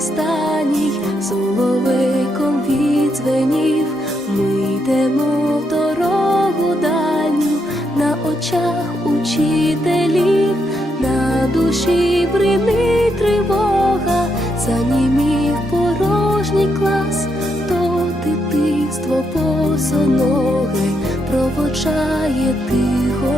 Соловій соловейком відзвенів, ми йдемо в дорогу дальню, на очах учителів, на душі бринить тривога, занімів порожній клас, то дитинство босоноге проводжає тихо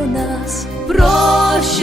нас. Прощавай,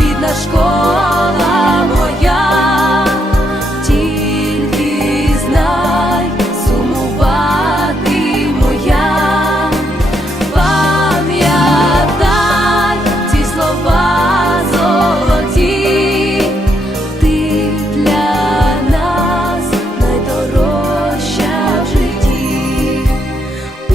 рідна школа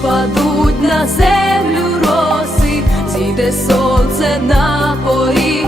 Упадуть на землю роси, зійде сонце на поріг,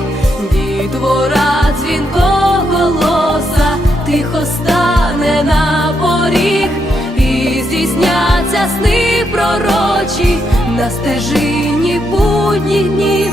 дітвора дзвінко голоса, тихо стане на поріг, і здійсняться сни пророчі на стежині будніх днів,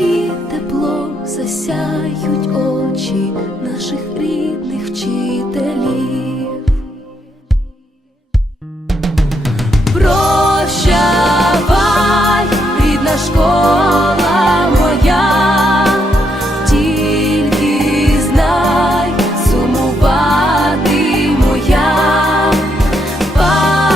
і теплом засяють очі наших рідних.